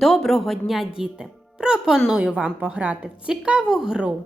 Доброго дня, діти! Пропоную вам пограти в цікаву гру,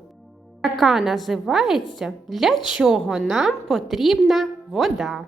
яка називається Для чого нам потрібна вода.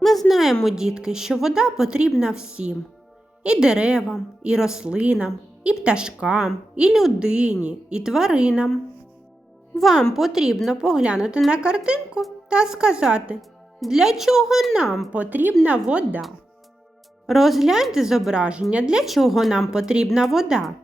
Ми знаємо, дітки, що вода потрібна всім і деревам, і рослинам, і пташкам, і людині, і тваринам. Вам потрібно поглянути на картинку та сказати, для чого нам потрібна вода. Розгляньте зображення, для чого нам потрібна вода.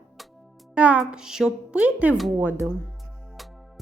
Так, щоб пити воду.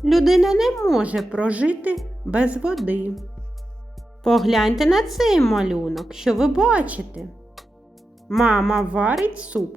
Людина не може прожити без води. Погляньте на цей малюнок, що ви бачите. Мама варить суп.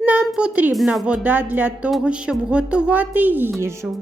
Нам потрібна вода для того, щоб готувати їжу.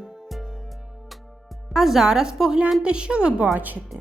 А зараз погляньте, що ви бачите.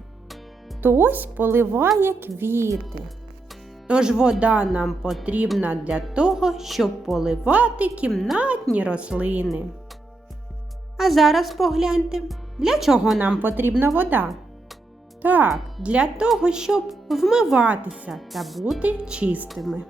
Хтось поливає квіти. Тож вода нам потрібна для того, щоб поливати кімнатні рослини. А зараз погляньте, для чого нам потрібна вода? Так, для того, щоб вмиватися та бути чистими.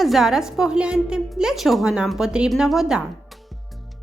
А зараз погляньте, для чого нам потрібна вода?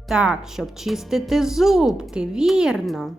Так, щоб чистити зубки, вірно.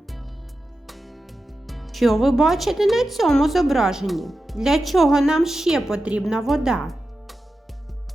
Що ви бачите на цьому зображенні? Для чого нам ще потрібна вода?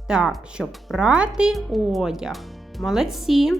Так, щоб прати одяг. Молодці.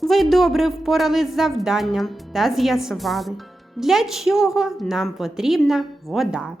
Ви добре впорались з завданням та з'ясували, для чого нам потрібна вода.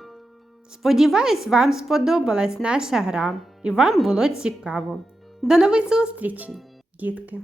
Сподіваюсь, вам сподобалась наша гра і вам було цікаво. До нових зустрічей, дітки!